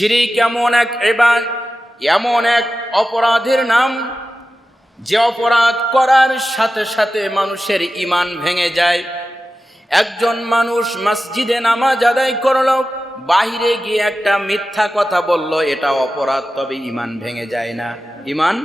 শিরিক এমন এক এবার এমন এক অপরাধের নাম, যে অপরাধ করার সাথে সাথে মানুষের ইমান ভেঙে যায়। একজন মানুষ মসজিদে নামাজ আদায় করল, বাহিরে গিয়ে একটা মিথ্যা কথা বলল, এটা অপরাধ, তবে ইমান ভেঙে যায় না ইমান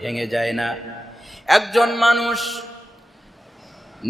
ভেঙে যায় না। একজন মানুষ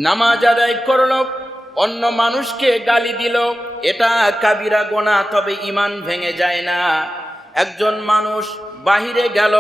নামাজ আদায় করল অন্য মানুষকে গালি দিল, এটা কাবিরা গোনা, তবে ইমান ভেঙে যায় না। একজন মানুষ বাহিরে গেল,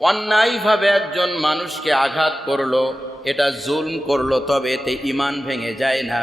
অন্যায়ভাবে একজন মানুষকে আঘাত করল, এটা জুলম করল, তবে এতে ইমান ভেঙে যায় না।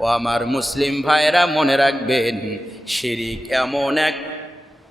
ও আমার মুসলিম ভাইরা মনে রাখবেন, শিরিক এমন এক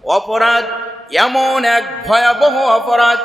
অপরাধ, এমন এক ভয়াবহ অপরাধ।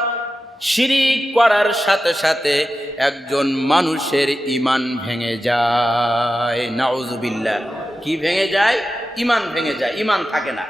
শিরিক করার সাথে সাথে একজন মানুষের ইমান ভেঙে যায়। নাউজুবিল্লা কি ভেঙে যায়? ইমান ভেঙে যায়। ইমান থাকে না।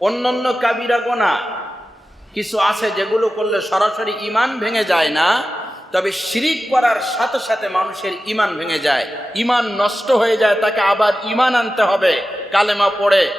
অন্যান্য কাবিরা গোনা কিছু আছে যেগুলো করলে সরাসরি ইমান ভেঙে যায় না, তবে শিরিক করার সাথে সাথে মানুষের ইমান ভেঙে যায়। ইমান নষ্ট হয়ে যায়, তাকে আবার ইমান আনতে হবে। কালেমা পড়ে,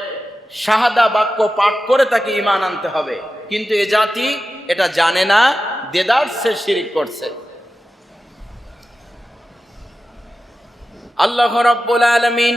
শাহাদা বাক্য পাঠ করে তাকে ইমান আনতে হবে। কিন্তু এ জাতি এটা জানে না, দেদার্সে শিরিক করছে। আল্লাহ রব্বুল আলমিন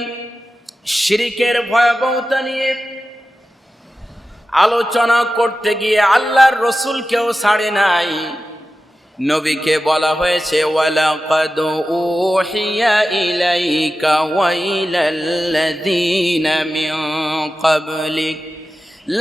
শিরিকের ভয়াবহতা নিয়ে আলোচনা করতে গিয়ে আল্লাহর রসুলকেও ছাড়ে নাই। নবীকে বলা হয়েছে, ওয়ালাকাদ উহিয়া ইলাইকা ওয়াইলাল্লাযীনা মিন ক্বাবলিক,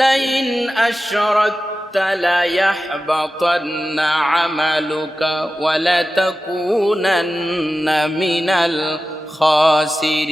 লাইন আশরাকতা লায়াহবাতান্না আমালুকা ওয়ালাতাকুনান্না মিনাল খাসিরিন।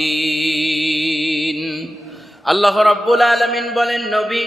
আল্লাহ রাব্বুল আলামিন বলেন, নবী,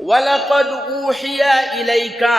ওয়ালাকাদ উহিয়া ইলাইকা,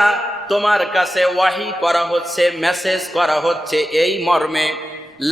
তোমার কাছে ওয়াহি করা হচ্ছে, মেসেজ করা হচ্ছে এই মর্মে,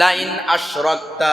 লাইন আশরাক্তা।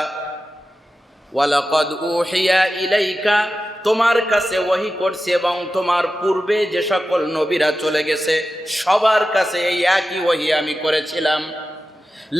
ওয়ালাকাদ উহিয়া ইলাইকা, তোমার কাছে ওয়াহি করছে এবং তোমার পূর্বে যে সকল নবীরা চলে গেছে, সবার কাছে এই একই ওয়াহি আমি করেছিলাম।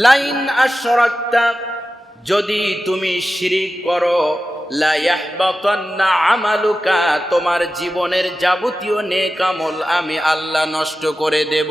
লাইন আশরাক্তা যদি তুমি শিরিক করো আমালুকা, তোমার জীবনের যাবতীয় নেক আমল আমি আল্লাহ নষ্ট করে দেব।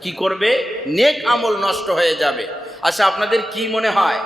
কি করবে? নেক আমল নষ্ট হয়ে যাবে। আচ্ছা আপনাদের কি মনে হয়?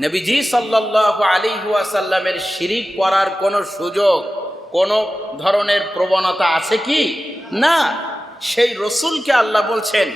নবীজি সাল্লাল্লাহু আলাইহি ওয়াসাল্লামের শিরিক করার কোনো সুযোগ, কোনো ধরনের প্রবণতা আছে কি? না। সেই রসুলকে আল্লাহ বলছেন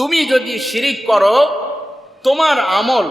তুমি যদি শিরিক করো, তোমার আমল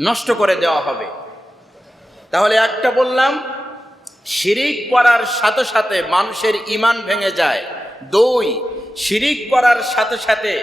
নষ্ট করে দেওয়া হবে। তাহলে একটা বললাম, শিরিক করার সাথে সাথে মানুষের ইমান ভেঙে যায়। দুই, শিরিক করার সাথে সাথে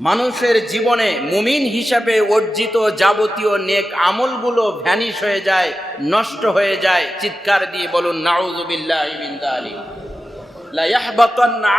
মানুষের জীবনে মুমিন হিসাবে অর্জিত যাবতীয় নেক আমলগুলো ভ্যানিশ হয়ে যায়, নষ্ট হয়ে যায়। চিৎকার দিয়ে বলুন নাউজুবিল্লাহ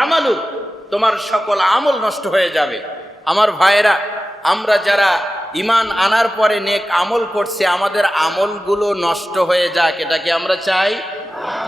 আমালুক। তোমার সকল আমল নষ্ট হয়ে যাবে। আমার ভাইয়েরা, আমরা যারা ইমান আনার পরে নেক আমল করছে, আমাদের আমলগুলো নষ্ট হয়ে যাক এটাকে আমরা চাই?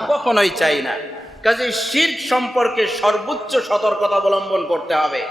কখনোই চাই না। কাজে শির্ক সম্পর্কে সর্বোচ্চ সতর্কতা অবলম্বন করতে হবে।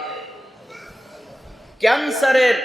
ক্যান্সারের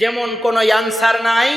যেমন কোনো অ্যান্সার নাই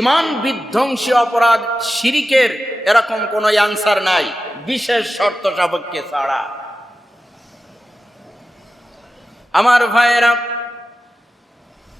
ইমান বিধ্বংসী অপরাধ, শিরিকের এরকম কোনো অ্যান্সার নাই, বিশেষ শর্ত সাপেক্ষে ছাড়া। আমার ভাইয়েরা,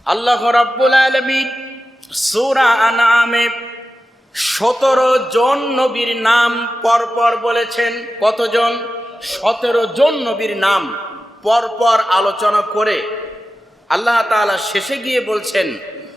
আল্লাহ রাব্বুল আলমিন সুরা আনামে সতেরো জন নবীর নাম পরপর বলেছেন। কতজন? সতেরো জন নবীর নাম পরপর আলোচনা করে আল্লাহ তাআলা শেষে গিয়ে বলছেন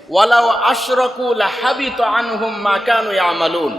ওয়ালাও আশরকুল হাবিত আনহুম মাকানু আমালুন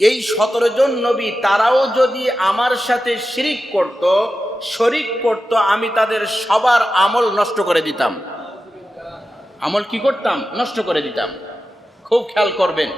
এই সতেরো জন নবী তারাও যদি আমার সাথে শিরিক করত শরিক করত, আমি তাদের সবার আমল নষ্ট করে দিতাম। আমল কি করতাম? নষ্ট করে দিতাম। খুব খেয়াল করবেন।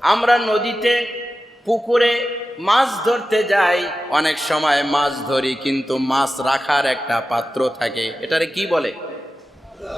আমরা নদীতে, পুকুরে মাছ ধরতে যাই, অনেক সময় মাছ ধরি, কিন্তু মাছ রাখার একটা পাত্র থাকে। এটারে কি বলে?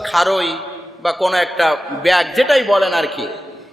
খারই বা কোনো একটা ব্যাগ, যেটাই বলেন আর কি।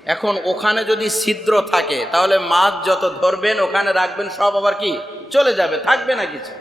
এখন ওখানে যদি ছিদ্র থাকে, তাহলে মাছ যত ধরবেন, ওখানে রাখবেন, সব আবার কি? চলে যাবে, থাকবে না কিছু।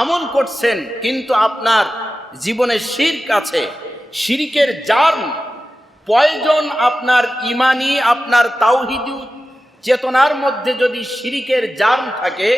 আমল করছেন, কিন্তু আপনার জীবনে শির্ক আছে শিরিকের জার্ম প্রয়োজন আপনার ইমানি, আপনার তাওহিদি চেতনার মধ্যে যদি শিরিকের জার্ম থাকে,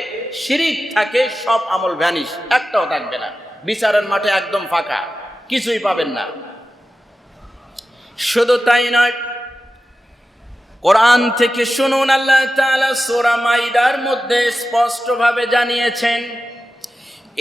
শিরিক থাকে, সব আমল ভ্যানিশ, একটাও থাকবে না। বিচারের মাঠে একদম ফাঁকা, কিছুই পাবেন না। শুধু তাই নয় কোরআন থেকে শুনুন, আল্লাহ তাআলা সূরা মাইদার মধ্যে স্পষ্টভাবে জানিয়েছেন,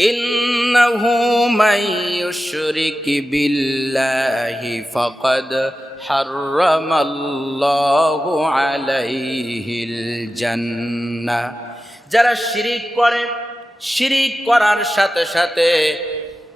ইন্নাহু ইউশরিক বিল্লাহি ফাকাদ হাররামাল্লাহু আলাইহিল জান্নাহ। যারা শিরিক করে, শিরিক করার সাথে সাথে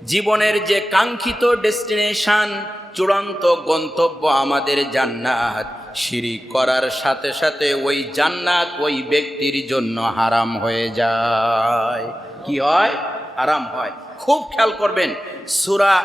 জীবনের যে কাঙ্ক্ষিত ডেস্টিনেশন, চূড়ান্ত গন্তব্য আমাদের জান্নাত। শিরিক করার সাথে সাথে ওই জান্নাত ওই ব্যক্তির জন্য হারাম হয়ে যায়। কি হয়? হারাম হয়। খুব খেয়াল করবেন, সুরা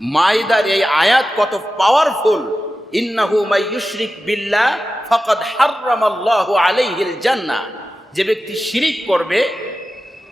মাইদার এই আয়াত কত পাওয়ারফুল ইন্নাহু মাই ইউশরিক বিল্লাহ ফাকাদ হাররামাল্লাহু আলাইহিল জান্নাহ। যে ব্যক্তি শিরিক করবে,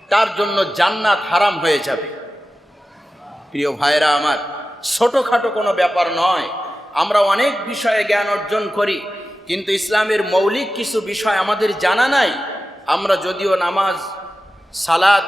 তার জন্য জান্নাত হারাম হয়ে যাবে। প্রিয় ভাইরা আমার, ছোটোখাটো কোনো ব্যাপার নয়। আমরা অনেক বিষয়ে জ্ঞান অর্জন করি, কিন্তু ইসলামের মৌলিক কিছু বিষয় আমাদের জানা নাই। আমরা যদিও নামাজ সালাদ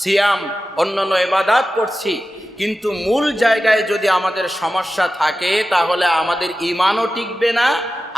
সিয়াম, অন্যান্য এবাদাত করছি, কিন্তু মূল জায়গায় যদি আমাদের সমস্যা থাকে, তাহলে আমাদের ইমানও টিকবে না,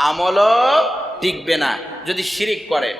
আমলও টিকবে না, যদি শিরিক করে।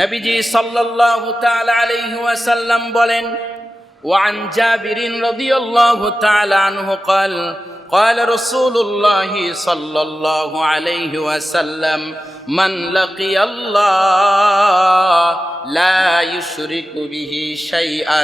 নবীজি সাল্লাল্লাহু তাআলা আলাইহি বলেন وعن جابر رضي الله تعالى عنه قال قال رسول الله صلى الله عليه وسلم من لقي الله لا يشرك به شيئا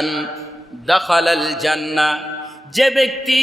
دخل الجنة যে ব্যক্তি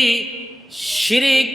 শিরিক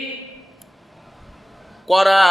করা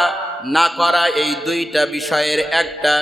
না করা এই দুইটা বিষয়ের একটা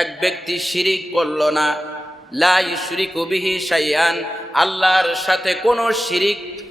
এক ব্যক্তি শিরিক করল না লা ইশরিকু বিহি শাইআন, আল্লাহর সাথে কোনো শিরিক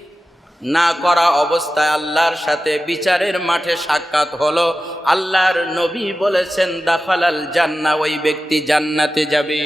না করা অবস্থায় আল্লাহর সাথে বিচারের মাঠে সাক্ষাৎ হলো। আল্লাহর নবী বলেছেন দাফালাল জান্না, ওই ব্যক্তি জান্নাতে যাবে।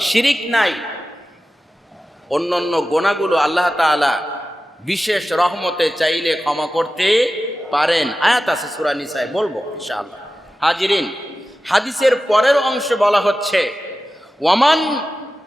শিরিক নাই। অন্য অন্য গোনাগুলো আল্লাহ তাআলা বিশেষ রহমতে চাইলে ক্ষমা করতে পারেন। আয়াত আছে সুরা নিসায়, বলব ইনশাআল্লাহ। হাজিরিন, হাদিসের পরের অংশে বলা হচ্ছে ওয়ামান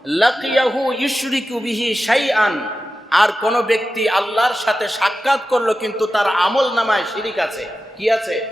লাকিয়াহু ইশরিকু বিহি শাইআন। আর কোন ব্যক্তি আল্লাহর সাথে সাক্ষাৎ করল কিন্তু তার আমল নামায় শিরিক আছে। কি আছে?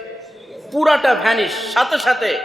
পুরাটা ভ্যানিশ। সাথে সাথে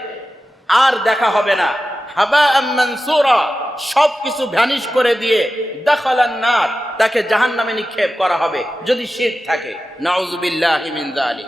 আর দেখা হবে না। হাবা মানসুরা। সব কিছু ভ্যানিশ করে দিয়ে দাখালান নার। তাকে জাহান্নামে নিক্ষেপ করা হবে যদি শিরক থাকে। নাউজুবিল্লাহি মিন যালিক।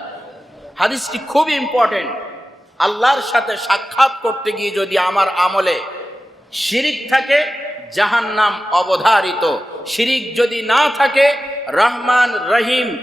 হাদিসটি খুব ইম্পর্টেন্ট। আল্লাহর সাথে সাক্ষাৎ করতে গিয়ে যদি আমার আমলে শিরিক থাকে জাহান নাম অবধারিত। শিরিক যদি না থাকে, রহমান রহিম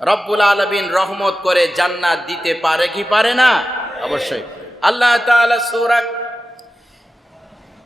রব্বুল আলমিন রহমত করে জান্নাত দিতে পারে কি পারে না? অবশ্যই। আল্লাহ তাআলা সূরা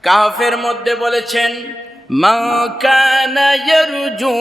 কাহফের মধ্যে বলেছেন, মা কানা ইয়ারজু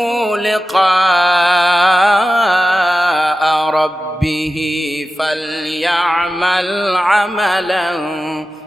আমল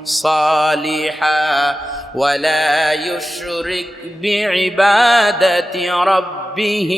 صالحا ولا يشرك بعبادة ربه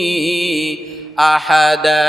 أحدا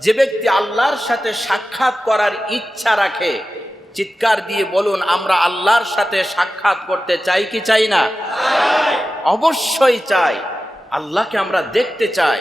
যে ব্যক্তি আল্লাহর সাথে সাক্ষাৎ করার ইচ্ছা রাখে চিৎকার দিয়ে বলুন আমরা আল্লাহর সাথে সাক্ষাৎ করতে চাই কি চাই না অবশ্যই চাই আল্লাহকে আমরা দেখতে চাই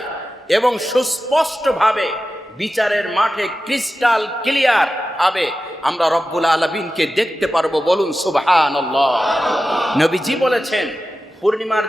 এবং সুস্পষ্টভাবে বিচারের মাঠে ক্রিস্টাল ক্লিয়ার ভাবে আমরা রব্বুল আলমিনকে দেখতে পারব, বলুন সুবহান নবীজি বলেছেন, পূর্ণিমার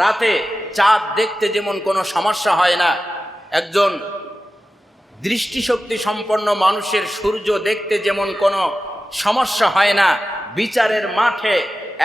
রাতে চাঁদ দেখতে যেমন কোনো সমস্যা হয় না, একজন দৃষ্টিশক্তি সম্পন্ন মানুষের সূর্য দেখতে যেমন কোনো সমস্যা হয় না, বিচারের মাঠে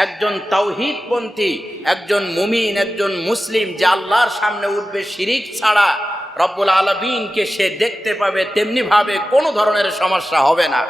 একজন তাওহিদপন্থী, একজন মুমিন, একজন মুসলিম যে আল্লাহর সামনে উঠবে শিরিক ছাড়া রব্বুল আলমিনকে সে দেখতে পাবে তেমনি ভাবে কোনো ধরনের সমস্যা হবে না।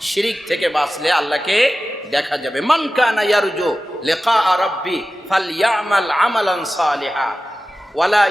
শিরিক থেকে বাঁচলে আল্লাহকে দেখা যাবে। মান লিকা রাব্বি ওয়ালা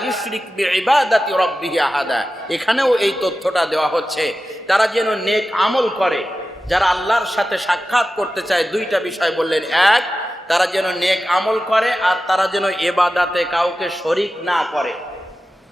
এখানেও এই তথ্যটা দেওয়া হচ্ছে, তারা যেন নেক আমল করে। যারা আল্লাহর সাথে সাক্ষাৎ করতে চায়, দুইটা বিষয় বললেন। এক তারা যেন নেক আমল করে আর তারা যেন এবাদাতে কাউকে শরিক না করে।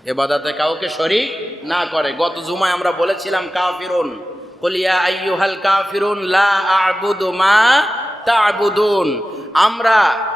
এবাদাতে কাউকে শরিক না করে। গত জুমায় আমরা বলেছিলাম, কাফিরুন কলিয়া আইয়ুহাল কাফিরুন, লা আ'বুদু মা তা'বুদুন। আমরা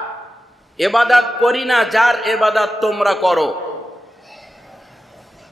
এবাদাত করি না, যার এবাদাত তোমরা করো।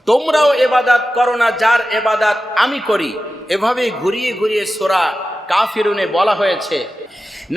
তোমরাও এবাদাত করো না, যার এবাদাত আমি করি। এভাবে ঘুরিয়ে ঘুরিয়ে সোরা কাফিরুনে বলা হয়েছে।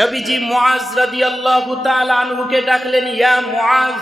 নবীজি মুআজ রাদিয়াল্লাহু তাআলা আনহুকে ডাকলেন, ইয়া মুআজ।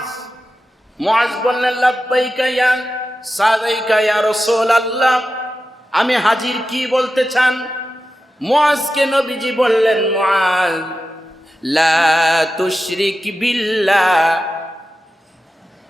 মুআজ বললেন, লাব্বাইকা ইয়া, সাদাইকা ইয়া রাসূলুল্লাহ। আমি হাজির কি বলতে চান? মুআজকে নবীজি বললেন, মুআজ, লা তুশরিক বিল্লাহ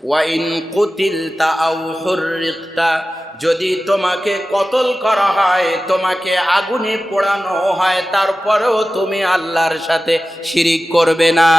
ওয়াইন কুতিলতা আও হুররিকতা। যদি তোমাকে কতল করা হয়, তোমাকে আগুনে পোড়ানো হয়, তারপরেও তুমি আল্লাহর সাথে শিরিক করবে না।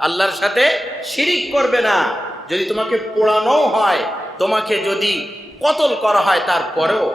আল্লাহর সাথে শিরিক করবে না। যদি তোমাকে পোড়ানো হয়, তোমাকে যদি কতল করা হয়, তারপরেও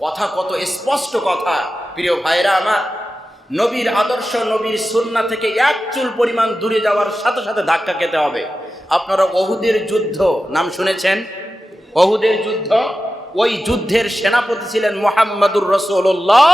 কথা কত স্পষ্ট কথা। প্রিয় ভাইরা আমার, নবীর আদর্শ, নবীর সুন্না থেকে এক চুল পরিমাণ দূরে যাওয়ার সাথে সাথে ধাক্কা খেতে হবে। আপনারা অহুদের যুদ্ধ, নাম শুনেছেন? অহুদের যুদ্ধ, ওই যুদ্ধের সেনাপতি ছিলেন মোহাম্মদুর রসুল্লাহ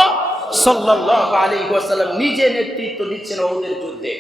সাল্লাহ আলী ওয়াসাল্লাম, নিজে নেতৃত্ব দিচ্ছেন অহুদের যুদ্ধে।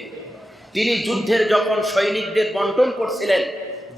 তিনি যুদ্ধের যখন সৈনিকদের বন্টন করছিলেন,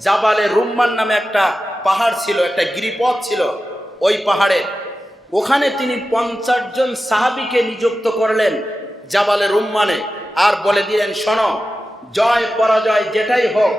জাবালে রুম্মান নামে একটা পাহাড় ছিল, একটা গিরিপথ ছিল, ওই পাহাড়ে ওখানে তিনি পঞ্চাশ জন সাহাবিকে নিযুক্ত করলেন জাবালে রুম্মানে আর বলে দিলেন, শোনো, জয় পরাজয় যেটাই হোক,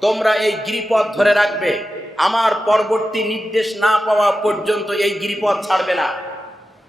তোমরা এই গিরিপথ ধরে রাখবে। আমার পরবর্তী নির্দেশ না পাওয়া পর্যন্ত এই গিরিপথ ছাড়বে না।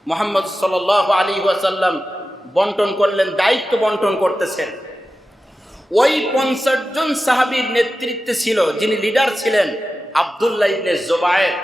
মোহাম্মদ সাল আলী ওয়াসাল্লাম বন্টন করলেন, দায়িত্ব বন্টন করতেছেন। ওই পঞ্চাশ জন সাহাবীর নেতৃত্বে ছিল, যিনি লিডার ছিলেন আবদুল্লাহ ইবনে জোবায়ের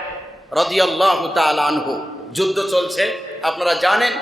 রদিয়াল্লাহু আনহু। যুদ্ধ চলছে, আপনারা জানেন,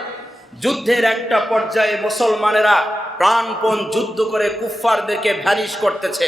যুদ্ধের একটা পর্যায়ে মুসলমানেরা প্রাণপণ যুদ্ধ করে কুফফারদেরকে ভ্যানিশ করতেছে।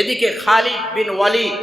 এদিকে খালিদ বিন ওয়ালিদ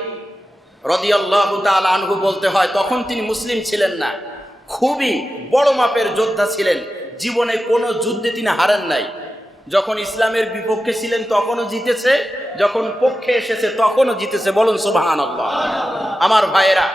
রদিয়াল্লাহু তাআলা আনহু বলতে হয়, তখন তিনি মুসলিম ছিলেন না। খুবই বড় মাপের যোদ্ধা ছিলেন। জীবনে কোনো যুদ্ধে তিনি হারেন নাই। যখন ইসলামের বিপক্ষে ছিলেন, তখনও জিতেছে। যখন পক্ষে এসেছে, তখনও জিতেছে। বলুন সুবাহান আমার ভাইয়েরা,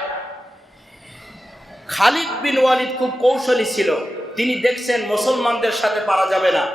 খালিদ বিন ওয়ালিদ খুব কৌশলী ছিল। তিনি দেখছেন মুসলমানদের সাথে পারা যাবে না।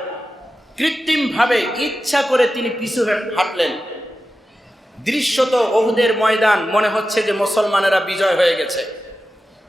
কৃত্রিমভাবে ইচ্ছা করে তিনি পিছু হেট- হাঁটলেন। দৃশ্যত ওহুদের ময়দান, মনে হচ্ছে যে মুসলমানেরা বিজয় হয়ে গেছে।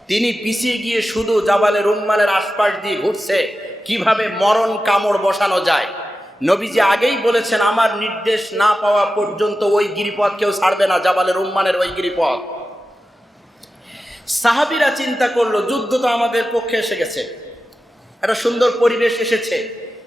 তিনি পিছিয়ে গিয়ে শুধু জাবালে রুম্মানের আশপাশ দিয়ে ঘুরছে, কীভাবে মরণ কামড় বসানো যায়। নবীজি আগেই বলেছেন, আমার নির্দেশ না পাওয়া পর্যন্ত ওই গিরিপথ কেউ ছাড়বে না জাবালে রুম্মানের ওই গিরিপথ। সাহাবিরা চিন্তা করল, যুদ্ধ তো আমাদের পক্ষে এসে গেছে। একটা সুন্দর পরিবেশ এসেছে।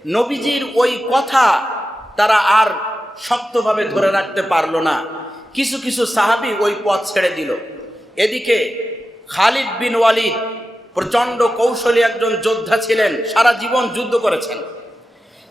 নবীজির ওই কথা তারা আর শক্তভাবে ধরে রাখতে পারল না। কিছু কিছু সাহাবি ওই পথ ছেড়ে দিল। এদিকে খালিদ বিন ওয়ালিদ প্রচণ্ড কৌশলী একজন যোদ্ধা ছিলেন, সারা জীবন যুদ্ধ করেছেন।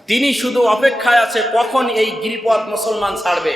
তিনি শুধু অপেক্ষায় আছে, কখন এই গিরিপথ মুসলমান ছাড়বে?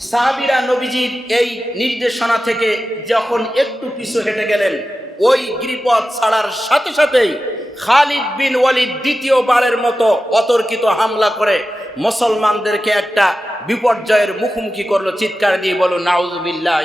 সাহাবিরা নবীজির এই নির্দেশনা থেকে যখন একটু পিছু হেঁটে গেলেন, ওই গিরিপথ ছাড়ার সাথে সাথেই খালিদ বিন ওয়ালিদ দ্বিতীয়বারের মতো অতর্কিত হামলা করে মুসলমানদেরকে একটা বিপর্যয়ের মুখোমুখি করল, চিৎকার দিয়ে বলো নাউজুবিল্লাহ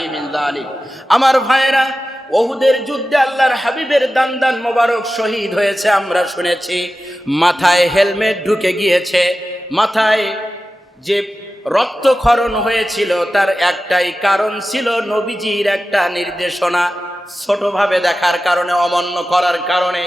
আমার ভাইয়েরা, ওহুদের যুদ্ধে আল্লাহর হাবিবের দান দান মোবারক শহীদ হয়েছে, আমরা শুনেছি। মাথায় হেলমেট ঢুকে গিয়েছে, মাথায় যে রক্তক্ষরণ হয়েছিল, তার একটাই কারণ ছিল নবীজির একটা নির্দেশনা, ছোটভাবে দেখার কারণে, অমান্য করার কারণে।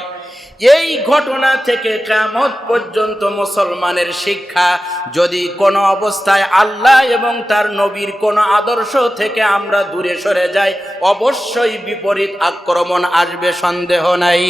এই ঘটনা থেকে কামত পর্যন্ত মুসলমানের শিক্ষা, যদি কোনো অবস্থায় আল্লাহ এবং তার নবীর কোনো আদর্শ থেকে আমরা দূরে সরে যাই, অবশ্যই বিপরীত আক্রমণ আসবে, সন্দেহ নাই।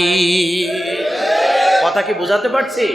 কথা কি বোঝাতে পারছি?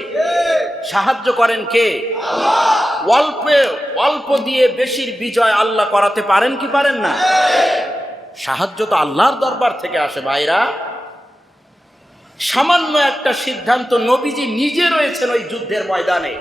সাহায্য করেন কে? অল্পে, অল্প দিয়ে বেশির বিজয় আল্লাহ করাতে পারেন কি পারেন না? সাহায্য তো আল্লাহর দরবার থেকে আসে ভাইরা। সামান্য একটা সিদ্ধান্ত নবীজি নিজে রয়েছেন ওই যুদ্ধের ময়দানে।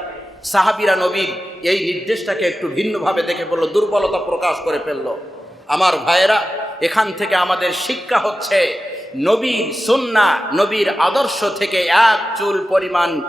সাহাবিরা নবীর এই নির্দেশটাকে একটু ভিন্নভাবে দেখে বলল, দুর্বলতা প্রকাশ করে ফেলল। আমার ভাইয়েরা, এখান থেকে আমাদের শিক্ষা হচ্ছে, নবীর সুন্না, নবীর আদর্শ থেকে এক চুল পরিমাণ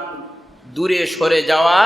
দূরে সরে যাওয়া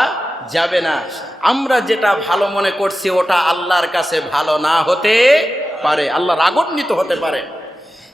যাবে না। আমরা যেটা ভালো মনে করছি, ওটা আল্লাহর কাছে ভালো না হতে পারে আল্লাহ রাগান্বিত হতে পারে।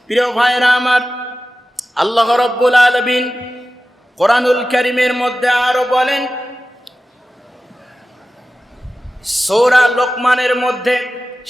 প্রিয় ভাইয়েরা আমার আল্লাহ রব্বুল আলমিন কোরআনুল করিমের মধ্যে আরও বলেন, সৌরা লোকমানের মধ্যে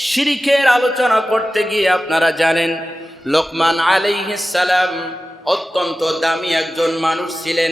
শিরিকের আলোচনা করতে গিয়ে আপনারা জানেন, লোকমান সালাম অত্যন্ত দামি একজন মানুষ ছিলেন,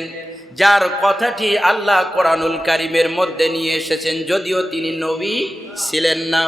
যার কথাটি আল্লাহ কোরআনুল কারিমের মধ্যে নিয়ে এসেছেন, যদিও তিনি নবী ছিলেন না।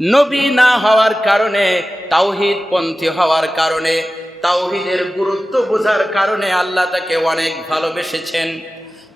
নবী না হওয়ার কারণে তাওহিদ পন্থী হওয়ার কারণে তাওহিদের গুরুত্ব বোঝার কারণে আল্লাহ তাকে অনেক ভালোবেসেছেন।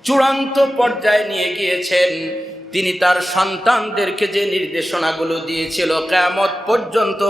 চূড়ান্ত পর্যায়ে নিয়ে গিয়েছেন। তিনি তার সন্তানদেরকে যে নির্দেশনাগুলো দিয়েছিল কেমত পর্যন্ত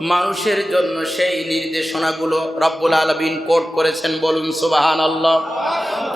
মানুষের জন্য সেই নির্দেশনাগুলো রব্বুল আলমিন কোর্ট করেছেন বলুন সুবাহান আল্লাহ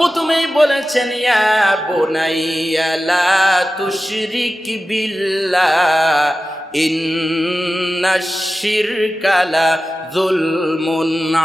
প্রথমেই বলেছেন, ইয়া বোনাইয়া লা তুশরিক বিল্লাহ, ইন্না শিরকালা জুলমুন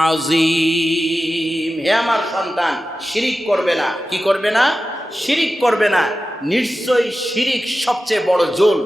হে আমার সন্তান, শিরিক করবে না। কি করবে না? শিরিক করবে না। নিশ্চয়ই শিরিক সবচেয়ে বড় জোল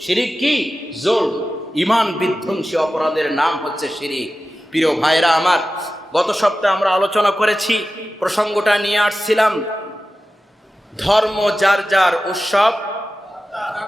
শিরিক কি? জোল ইমান বিধ্বংসী অপরাধের নাম হচ্ছে শিরিক। প্রিয় ভাইরা আমার গত সপ্তাহে আমরা আলোচনা করেছি, প্রসঙ্গটা নিয়ে আসছিলাম, ধর্ম যার যার উৎসব,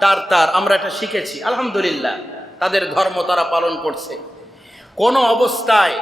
তার তার, আমরা এটা শিখেছি, আলহামদুলিল্লাহ, তাদের ধর্ম তারা পালন করছে। কোনো অবস্থায়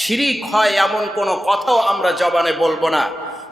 শিরিক হয় এমন কোনো কথাও আমরা জবানে বলব না।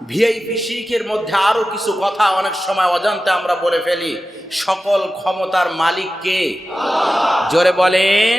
ভিআইপি শিরিকের মধ্যে আরও কিছু কথা অনেক সময় অজান্তে আমরা বলে ফেলি। সকল ক্ষমতার মালিক কে? জোরে বলেন,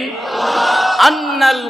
আন্নাল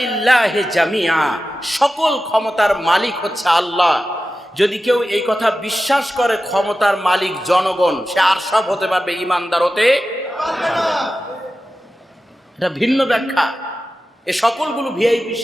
লিল্লাহি জামিয়া সকল ক্ষমতার মালিক হচ্ছে আল্লাহ। যদি কেউ এই কথা বিশ্বাস করে ক্ষমতার মালিক, জনগণ, সে আর সব হতে পারবে ইমানদার হতে এটা ভিন্ন ব্যাখ্যা। এ সকলগুলো ভিআইপি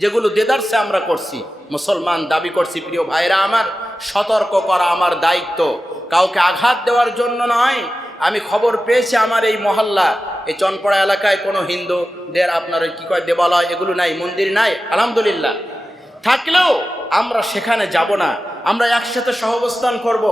যেগুলো দেদারসে আমরা করছি। মুসলমান দাবি করছি, প্রিয় ভাইরা আমার, সতর্ক করা আমার দায়িত্ব। কাউকে আঘাত দেওয়ার জন্য নয়। আমি খবর পেয়েছি আমার এই মহল্লা, এই চনপড়া এলাকায় কোনো হিন্দুদের আপনার ওই কী কয় দেবালয়, এগুলো নাই, মন্দির নাই, আলহামদুলিল্লাহ। থাকলেও আমরা সেখানে যাব না, আমরা একসাথে সহবস্থান করব।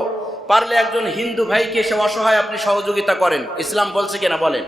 পারলে একজন হিন্দু ভাইকে সে অসহায় আপনি সহযোগিতা করেন, ইসলাম বলছে কিনা বলেন?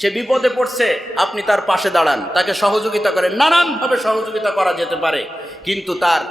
সে বিপদে পড়ছে, আপনি তার পাশে দাঁড়ান, তাকে সহযোগিতা করেন, নানানভাবে সহযোগিতা করা যেতে পারে, কিন্তু তার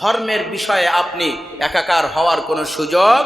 ধর্মের বিষয়ে আপনি একাকার হওয়ার কোনো সুযোগ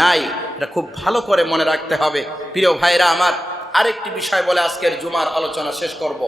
নাই। এটা খুব ভালো করে মনে রাখতে হবে। প্রিয় ভাইরা আমার, আরেকটি বিষয় বলে আজকের জুমার আলোচনা শেষ করব।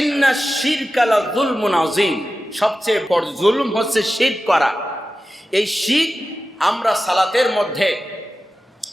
ইন্না শিরকালা জুলমুন আজিম সবচেয়ে বড় জুলুম হচ্ছে শির করা। এই শির আমরা সালাতের মধ্যে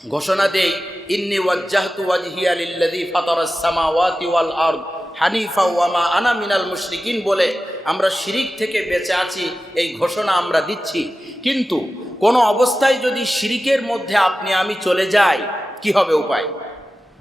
ঘোষণা দেই, ইন্নি ওয়াজ্জাহতু ওয়াজহিয়া লিল্লাযী ফাতারাস সামাওয়াতি ওয়াল আরদ হানিফা ওয়া মা আনা মিনাল মুশরিকিন বলে। আমরা শিরিক থেকে বেঁচে আছি, এই ঘোষণা আমরা দিচ্ছি। কিন্তু কোনো অবস্থায় যদি শিরিকের মধ্যে আপনি, আমি চলে যাই, কি হবে উপায়?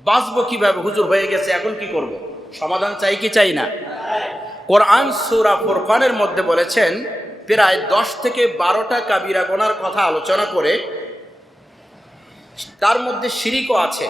বাঁচবো কীভাবে? হুজুর হয়ে গেছে, এখন কি করব? সমাধান চাই কি চাই না? কোরআন সূরা ফুরকানের মধ্যে বলেছেন, প্রায় দশ থেকে বারোটা কাবিরা গোনার কথা আলোচনা করে, তার মধ্যে শিরিকও আছে।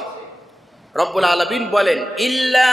রব্বুল আলমিন বলেন, ইল্লা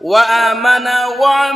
ওয়া আমানা ওয়া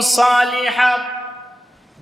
সালিহা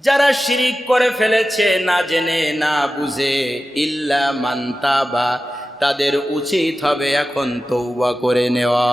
যারা শিরিক করে ফেলেছে, না জেনে, না বুঝে, ইল্লা মান তাবা, তাদের উচিত হবে এখন তৌবা করে নেওয়া।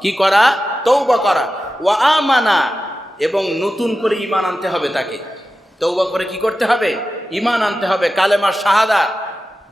কি করা? তৌবা করা। ওয়া আমানা এবং নতুন করে ইমান আনতে হবে তাকে। তৌবা করে কি করতে হবে? ইমান আনতে হবে। কালেমার শাহাদা,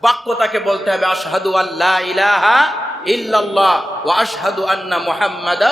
বাক্য তাকে বলতে হবে, আশহাদু আল্লাহ ইলাহা ইল্লাল্লাহ ও আশহাদু আন্না মুহাম্মাদ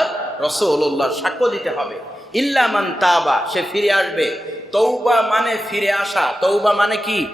রসুল্লাহ সাক্ষ্য দিতে হবে। ইল্লামান তাবা, সে ফিরে আসবে। তৌবা মানে ফিরে আসা। তৌবা মানে কি?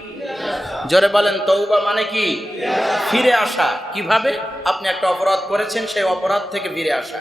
জোরে বলেন তৌবা মানে কি? ফিরে আসা। কীভাবে? আপনি একটা অপরাধ করেছেন, সেই অপরাধ থেকে ফিরে আসা।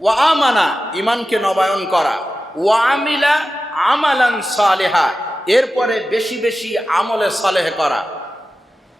ওয়া আমানা ইমানকে নবায়ন করা। ওয়া আমিলা আমালান সালেহা, এরপরে বেশি বেশি আমলে সালেহ করা।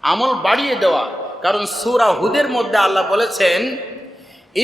আমল বাড়িয়ে দেওয়া। কারণ সুরা হুদের মধ্যে আল্লাহ বলেছেন,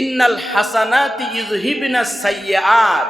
ইন্নাল হাসানাতি ইজহিবিনা সাইয়াত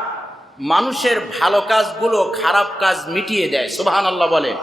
মানুষের ভালো কাজগুলো খারাপ কাজ মিটিয়ে দেয় সুবাহান আল্লাহ বলেন।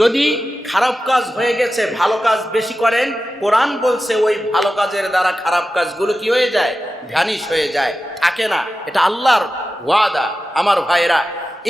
যদি খারাপ কাজ হয়ে গেছে, ভালো কাজ বেশি করেন, কোরআন বলছে ওই ভালো কাজের দ্বারা খারাপ কাজগুলো কি হয়ে যায়? ভ্যানিশ হয়ে যায়, থাকে না। এটা আল্লাহর ওয়াদা, আমার ভাইরা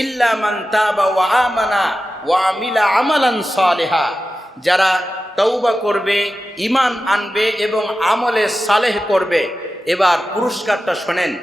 ইল্লা মান তাবা ওয়া আমানা ওয়া আমিলা আমালান সালেহা। যারা তৌবা করবে ইমান আনবে এবং আমলে সালেহ করবে। এবার পুরস্কারটা শোনেন।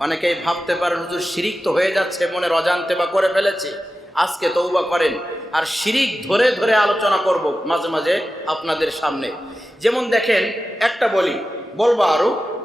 অনেকেই ভাবতে পারেন, হুজুর, শিরিক তো হয়ে যাচ্ছে মনে অজান্তে বা করে ফেলেছে। আজকে তৌবা করেন। আর শিরিক ধরে ধরে আলোচনা করব মাঝে মাঝে আপনাদের সামনে। যেমন দেখেন, একটা বলি, বলব আরও।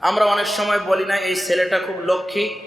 আমরা অনেক সময় বলি না, এই ছেলেটা খুব লক্ষ্মী।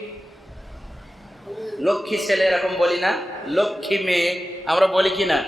লক্ষ্মী ছেলে এরকম বলি না, লক্ষ্মী মেয়ে। আমরা বলি কি না?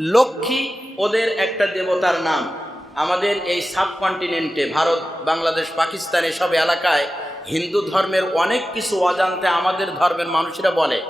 লক্ষ্মী ওদের একটা দেবতার নাম। আমাদের এই সাবকন্টিনেন্টে, ভারত, বাংলাদেশ, পাকিস্তান এসব এলাকায় হিন্দু ধর্মের অনেক কিছু অজান্তে আমাদের ধর্মের মানুষেরা বলে।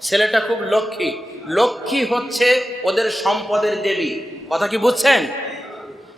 ছেলেটা খুব লক্ষ্মী। লক্ষ্মী হচ্ছে ওদের সম্পদের দেবী। কথা কি বুঝছেন?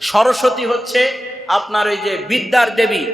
সরস্বতী হচ্ছে আপনার ওই যে বিদ্যার দেবী।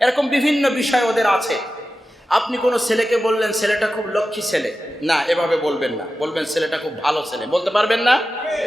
এরকম বিভিন্ন বিষয় ওদের আছে। আপনি কোনো ছেলেকে বললেন, ছেলেটা খুব লক্ষ্মী ছেলে। না, এভাবে বলবেন না। বলবেন, ছেলেটা খুব ভালো ছেলে। বলতে পারবেন না?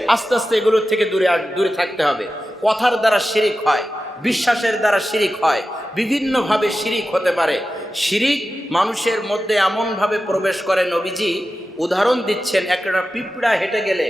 আস্তে আস্তে এগুলোর থেকে দূরে দূরে থাকতে হবে। কথার দ্বারা শিরিক হয়, বিশ্বাসের দ্বারা শিরিক হয়, বিভিন্নভাবে শিরিক হতে পারে। শিরিক মানুষের মধ্যে এমনভাবে প্রবেশ করে নবীজি, উদাহরণ দিচ্ছেন, একটা পিঁপড়া হেঁটে গেলে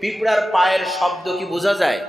পিঁপড়ার পায়ের শব্দ কি বোঝা যায়?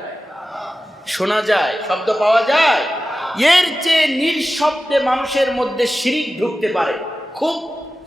শোনা যায়। শব্দ পাওয়া যায়? এর চেয়ে নিঃশব্দে মানুষের মধ্যে শিরিক ঢুকতে পারে। খুব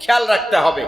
খেয়াল রাখতে হবে।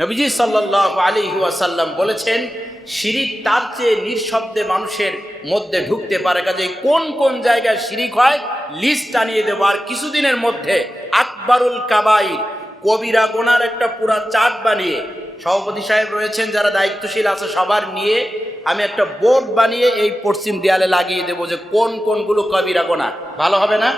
নবীজি সাল্লাহ আলী ওয়াসাল্লাম বলেছেন শিরিক তার চেয়ে নিঃশব্দে মানুষের মধ্যে ঢুকতে পারে। কাজে কোন কোন জায়গায় শিরিক হয় লিস্ট টানিয়ে দেবো। আর কিছুদিনের মধ্যে আকবরুল কাবাইর, কবিরা গোনার একটা পুরা চার্ট বানিয়ে, সভাপতি সাহেব রয়েছেন, যারা দায়িত্বশীল আছে সবার নিয়ে আমি একটা বোর্ড বানিয়ে এই পশ্চিম দেয়ালে লাগিয়ে দেবো যে কোন কোনগুলো কবিরা গোনা। ভালো হবে না?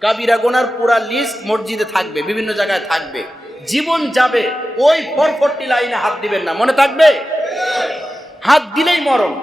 কাবিরা গোনার পুরা লিস্ট মসজিদে থাকবে, বিভিন্ন জায়গায় থাকবে। জীবন যাবে, ওই ফোর ফোরটি লাইনে হাত দিবেন না। মনে থাকবে? হাত দিলেই মরণ।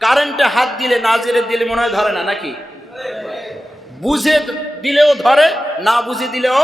কারেন্টে হাত দিলে না জেলে দিলে মনে হয় ধরে না, নাকি? বুঝে দিলেও ধরে, না বুঝে দিলেও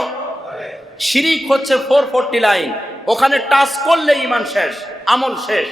শিরিক হচ্ছে ফোর ফোরটি লাইন। ওখানে টাচ করলে ইমান শেষ, আমল শেষ।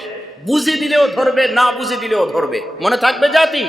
বুঝে দিলেও ধরবে, না বুঝে দিলেও ধরবে। মনে থাকবে জাতি?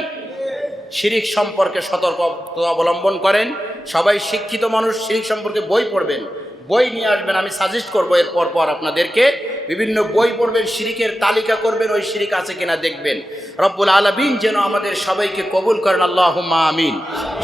শিরিক সম্পর্কে সতর্কতা অবলম্বন করেন। সবাই শিক্ষিত মানুষ, শিরিক সম্পর্কে বই পড়বেন। বই নিয়ে আসবেন, আমি সাজেস্ট করব এর পর আপনাদেরকে। বিভিন্ন বই পড়বেন, শিরিকের তালিকা করবেন, ওই শিরিক আছে কিনা দেখবেন। রব্বুল আলমিন যেন আমাদের সবাইকে কবুল করেন আল্লাহ আমিন।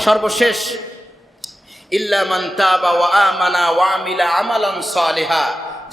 সর্বশেষ, ইল্লা মান তাবা ওয়া ওয়া আমিলা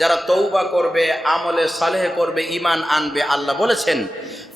যারা তৌবা করবে, আমলে সালেহ করবে ইমান আনবে, আল্লাহ বলেছেন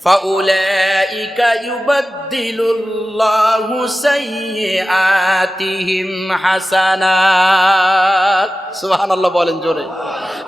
ফাউলাইকা ইউবাদদিলুল্লাহু সাইয়্যাতিহিম হাসানাত সুবহানাল্লাহ বলেন জোরে।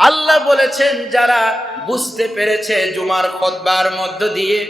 আল্লাহ বলেছেন, যারা বুঝতে পেরেছে জুমার খুতবার মধ্য দিয়ে,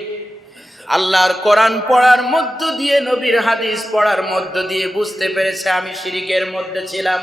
আল্লাহর কোরআন পড়ার মধ্য দিয়ে, নবীর হাদিস পড়ার মধ্য দিয়ে বুঝতে পেরেছে আমি শিরিকের মধ্যে ছিলাম,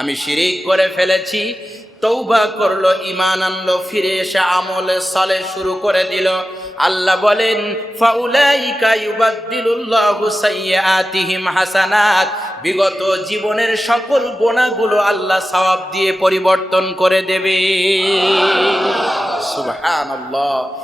আমি শিরিক করে ফেলেছি। তৌবা করল ইমান আনলো, ফিরে এসে আমলে সালে শুরু করে দিল। আল্লাহ বলেন হাসানাত। বিগত জীবনের সকল গোনাগুলো আল্লাহ সওয়াব দিয়ে পরিবর্তন করে দেবে।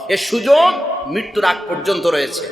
এ সুযোগ মৃত্যুর আগ পর্যন্ত রয়েছে।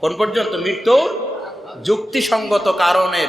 কোন পর্যন্ত? মৃত্যুর যুক্তিসঙ্গত কারণের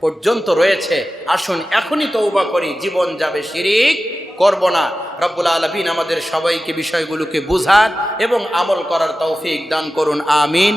পর্যন্ত রয়েছে। আসুন, এখনই তৌবা করি, জীবন যাবে শিরিক, করব না। রব্বুল আলমিন আমাদের সবাইকে বিষয়গুলোকে বুঝান এবং আমল করার তৌফিক দান করুন, আমিন।